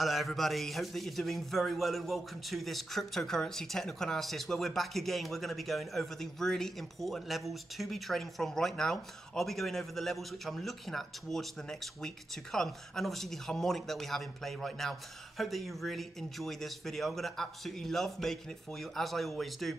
Hello everybody, hope that you're doing very well and welcome to this cryptocurrency technical analysis where we're back again. We're going to be going over the really important levels to be trading from right now. I'll be going over the levels which I'm looking at towards the next week to come and obviously the harmonic that we have in play right now. Hope that you really enjoy this video. I'm going to absolutely love making it for you as I always do.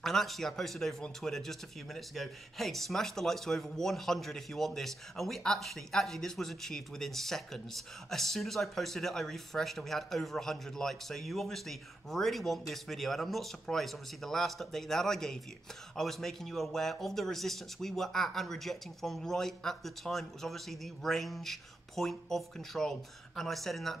And actually, I posted over on Twitter just a few minutes ago, hey, smash the likes to over 100 if you want this. And we actually, actually, this was achieved within seconds. As soon as I posted it, I refreshed and we had over 100 likes. So you obviously really want this video. And I'm not surprised, obviously, the last update that I gave you, I was making you aware of the resistance we were at and rejecting from right at the time. It was obviously the range point of control. And I said in that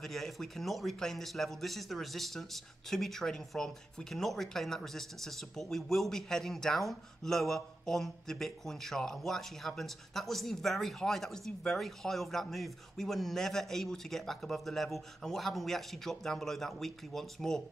video, if we cannot reclaim this level, this is the resistance to be trading from. If we cannot reclaim that resistance as support, we will be heading down lower on the Bitcoin chart. And what actually happens, that was the very high, that was the very high of that move. We were never able to get back above the level. And what happened, we actually dropped down below that weekly once more.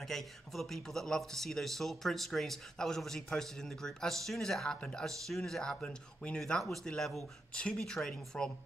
Okay, and for the people that love to see those sort of print screens, that was obviously posted in the group. As soon as it happened, as soon as it happened, we knew that was the level to be trading from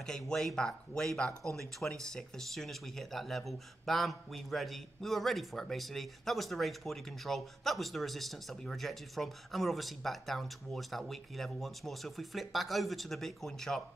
Okay, way back, way back on the 26th, as soon as we hit that level, bam, we ready. We were ready for it basically. That was the range of control. That was the resistance that we rejected from, and we're obviously back down towards that weekly level once more. So if we flip back over to the Bitcoin chart,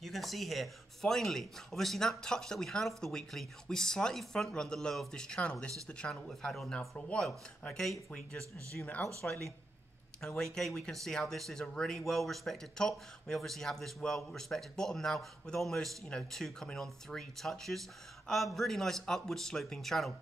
you can see here, finally, obviously that touch that we had off the weekly, we slightly front run the low of this channel. This is the channel we've had on now for a while. Okay, if we just zoom it out slightly, Okay, we can see how this is a really well-respected top. We obviously have this well-respected bottom now with almost, you know, two coming on three touches. Um, really nice upward sloping channel.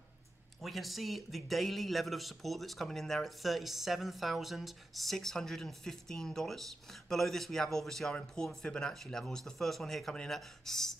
We can see the daily level of support that's coming in there at $37,615. Below this, we have obviously our important Fibonacci levels. The first one here coming in at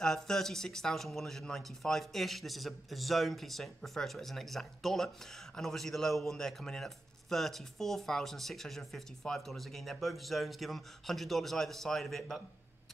uh, 36,195-ish. This is a, a zone. Please don't refer to it as an exact dollar. And obviously the lower one there coming in at $34,655. Again, they're both zones. Give them $100 either side of it, but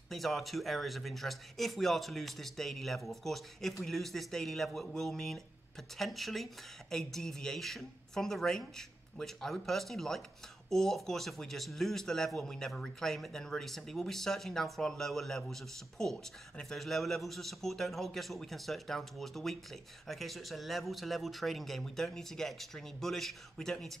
these are two areas of interest if we are to lose this daily level. Of course, if we lose this daily level, it will mean potentially a deviation from the range, which I would personally like, or, of course, if we just lose the level and we never reclaim it, then really simply we'll be searching down for our lower levels of support. And if those lower levels of support don't hold, guess what? We can search down towards the weekly. Okay, so it's a level to level trading game. We don't need to get extremely bullish. We don't need to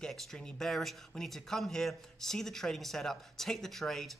get extremely bearish. We need to come here, see the trading setup, take the trade.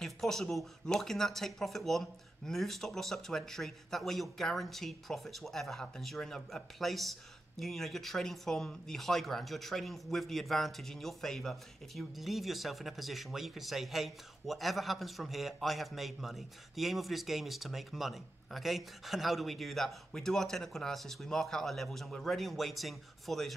If possible, lock in that take profit one, move stop loss up to entry. That way you're guaranteed profits whatever happens. You're in a, a place you, you know you're trading from the high ground. You're trading with the advantage in your favor. If you leave yourself in a position where you can say hey whatever happens from here i have made money. The aim of this game is to make money okay? And how do we do that? We do our technical analysis we mark out our levels and we're ready and waiting for those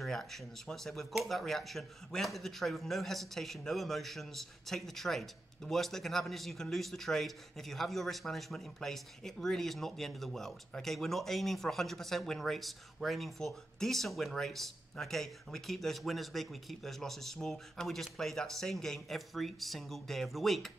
reactions. Once we've got that reaction we enter the trade with no hesitation no emotions. Take the trade the worst that can happen is you can lose the trade. And if you have your risk management in place, it really is not the end of the world. Okay, we're not aiming for 100% win rates. We're aiming for decent win rates. Okay, and we keep those winners big, we keep those losses small, and we just play that same game every single day of the week.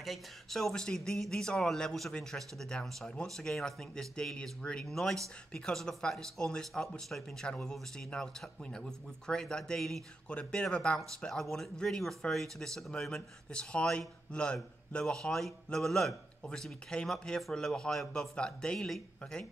Okay, so obviously the, these are our levels of interest to the downside. Once again, I think this daily is really nice because of the fact it's on this upward sloping channel. We've obviously now, you know, we've, we've created that daily, got a bit of a bounce, but I want to really refer you to this at the moment, this high, low, lower high, lower low. Obviously, we came up here for a lower high above that daily, okay?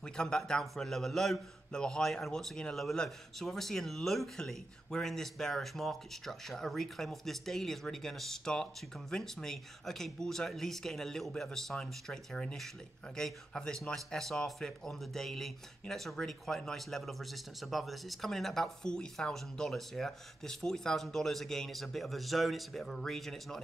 We come back down for a lower low, lower high, and once again a lower low. So obviously in locally, we're in this bearish market structure. A reclaim of this daily is really going to start to convince me, okay, bulls are at least getting a little bit of a sign of strength here initially. Okay, have this nice SR flip on the daily. You know, it's a really quite a nice level of resistance above this. It's coming in at about $40,000, yeah? This $40,000, again, it's a bit of a zone, it's a bit of a region, it's not an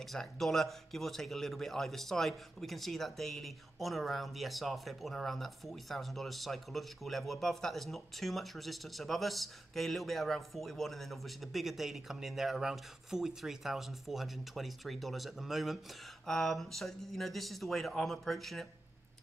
exact dollar, give or take a little bit either side, but we can see that daily on around the SR flip, on around that $40,000 psychological level. Above that, there's not too much resistance above us. Okay, a little bit around 41, and then obviously the bigger daily coming in there around $43,423 at the moment. Um, so, you know, this is the way that I'm approaching it.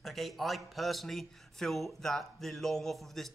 Okay, I personally feel that the long off of this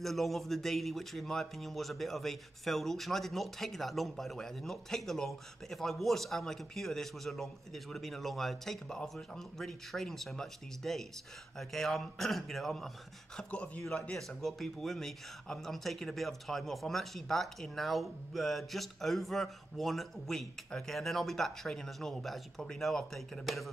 the long of the daily, which in my opinion was a bit of a failed auction. I did not take that long, by the way. I did not take the long, but if I was at my computer, this was a long. This would have been a long I had taken. But I'm not really trading so much these days. Okay, I'm, you know, I'm, i have got a view like this. I've got people with me. I'm, I'm, taking a bit of time off. I'm actually back in now uh, just over one week. Okay, and then I'll be back trading as normal. But as you probably know, I've taken a bit of a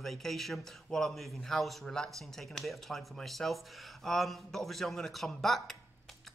vacation while I'm moving house, relaxing, taking a bit of time for myself. Um, but obviously, I'm going to come back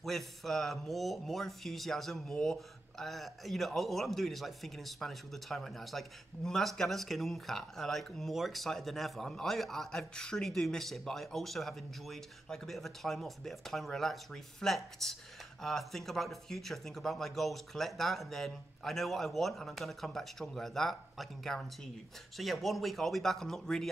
with uh, more more enthusiasm, more. Uh, you know, all, all, I'm doing is like thinking in Spanish all the time right now. It's like más ganas que nunca, uh, like more excited than ever. I'm, I, I, I truly do miss it, but I also have enjoyed like a bit of a time off, a bit of time relax, reflect, uh, think about the future, think about my goals, collect that, and then I know what I want, and I'm going to come back stronger. At that, I can guarantee you. So yeah, one week I'll be back. I'm not really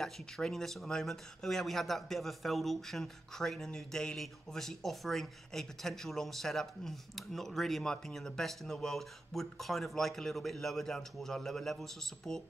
actually training this at the moment, but yeah, we had that bit of a failed auction, creating a new daily, obviously offering a potential long setup. Mm, not really, in my opinion, the best in the world. Would kind of like a little bit lower down towards our lower levels of support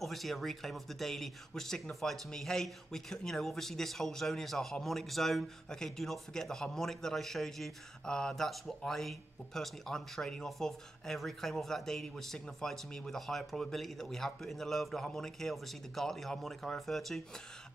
obviously a reclaim of the daily which signified to me hey we could you know obviously this whole zone is our harmonic zone. Okay do not forget the harmonic that i showed you. Uh, that's what i well personally i'm trading off of. Every claim of that daily would signify to me with a higher probability that we have put in the low of the harmonic here obviously the gartley harmonic i refer to.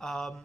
Um,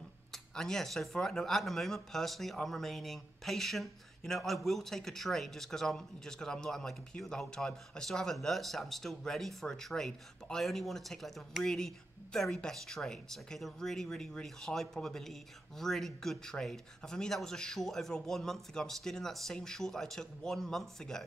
and yeah so for at the, at the moment personally i'm remaining patient you know, I will take a trade just because I'm just because I'm not at my computer the whole time. I still have alerts set. I'm still ready for a trade, but I only want to take like the really very best trades. Okay, the really, really, really high probability, really good trade. And for me, that was a short over one month ago. I'm still in that same short that I took one month ago.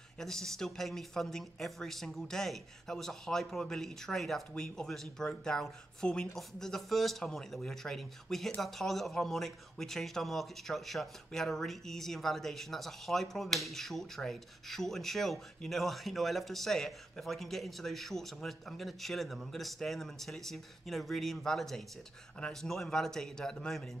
This is still paying me funding every single day. That was a high probability trade after we obviously broke down forming the first harmonic that we were trading. We hit that target of harmonic, we changed our market structure, we had a really easy invalidation. That's a high probability short trade. Short and chill. You know, you know I love to say it, but if I can get into those shorts, I'm gonna I'm gonna chill in them. I'm gonna stay in them until it's you know really invalidated. And it's not invalidated at the moment in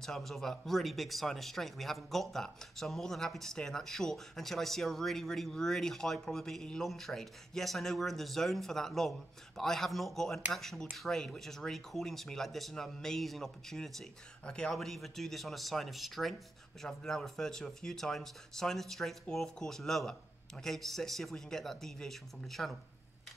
terms of a really big sign of strength. We haven't got that. So I'm more than happy to stay in that short until I see a really, really, really high probability long trade. Yes, I know we're in the zone for that long, but I have not got an actionable trade which is really calling to me like this is an amazing opportunity. Okay, I would either do this on a sign of strength, which I've now referred to a few times, sign of strength, or of course lower. Okay, so let's see if we can get that deviation from the channel.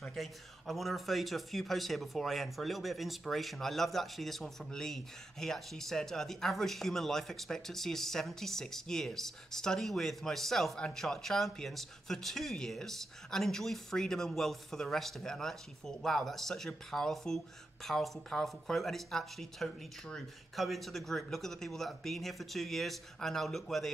Okay, I want to refer you to a few posts here before I end for a little bit of inspiration. I loved actually this one from Lee. He actually said, uh, The average human life expectancy is 76 years. Study with myself and chart champions for two years and enjoy freedom and wealth for the rest of it. And I actually thought, wow, that's such a powerful, powerful, powerful quote. And it's actually totally true. Come into the group, look at the people that have been here for two years, and now look where they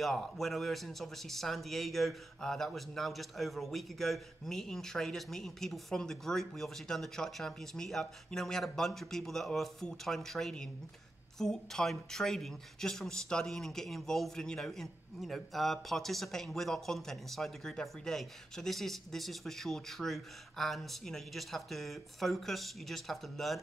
are. When I was in obviously San Diego, uh, that was now just over a week ago, meeting traders, meeting people from the group. We obviously done the Chart Champions meetup. You know, we had a bunch of people that are full time trading, full time trading just from studying and getting involved and you know in you know uh, participating with our content inside the group every day. So this is this is for sure true. And you know, you just have to focus. You just have to learn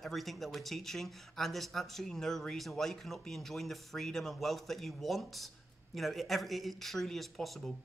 everything that we're teaching. And there's absolutely no reason why you cannot be enjoying the freedom and wealth that you want. You know, it, it, it truly is possible.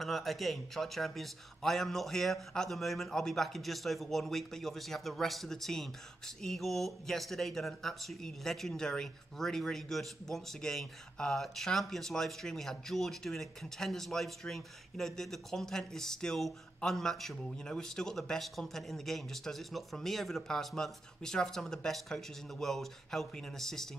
And uh, again, Champions, I am not here at the moment. I'll be back in just over one week, but you obviously have the rest of the team. Igor yesterday done an absolutely legendary, really, really good, once again, uh, Champions live stream. We had George doing a Contenders live stream. You know, the, the content is still unmatchable. You know, we've still got the best content in the game, just as it's not from me over the past month. We still have some of the best coaches in the world helping and assisting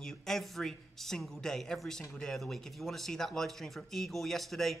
you every single day, every single day of the week. If you want to see that live stream from Igor yesterday,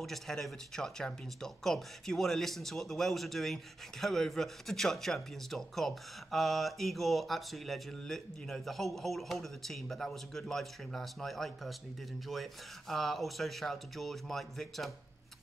or just head over to chartchampions.com. If you want to listen to what the Wells are doing, go over to chartchampions.com. Uh, Igor, absolute legend, you know, the whole, whole, whole of the team, but that was a good live stream last night. I personally did enjoy it. Uh, also, shout out to George, Mike, Victor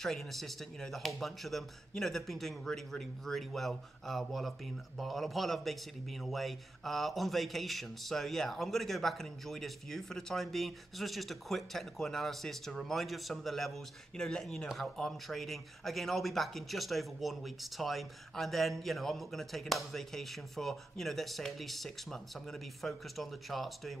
trading assistant, you know, the whole bunch of them. You know, they've been doing really, really, really well uh, while I've been while, while I've basically been away uh, on vacation. So yeah, I'm going to go back and enjoy this view for the time being. This was just a quick technical analysis to remind you of some of the levels. You know, letting you know how I'm trading. Again, I'll be back in just over one week's time, and then you know, I'm not going to take another vacation for you know, let's say at least six months. I'm going to be focused on the charts, doing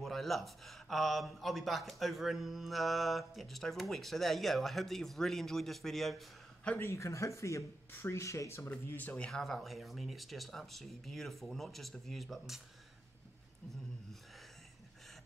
what I love. Um, I'll be back over in uh, yeah, just over a week. So there you go. I hope that you've really enjoyed this video. Hope that you can hopefully appreciate some of the views that we have out here. I mean, it's just absolutely beautiful. Not just the views, but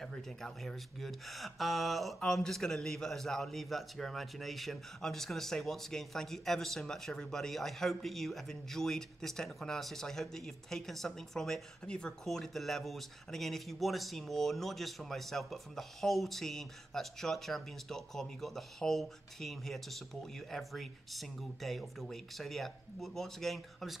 everything out here is good. Uh, I'm just going to leave it as that. I'll leave that to your imagination. I'm just going to say once again, thank you ever so much, everybody. I hope that you have enjoyed this technical analysis. I hope that you've taken something from it. I hope you've recorded the levels. And again, if you want to see more, not just from myself, but from the whole team, that's chartchampions.com. You've got the whole team here to support you every single day of the week. So yeah, once again, I'm just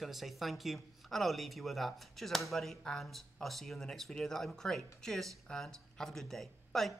going to say thank you and I'll leave you with that. Cheers, everybody, and I'll see you in the next video that I will create. Cheers, and have a good day. Bye.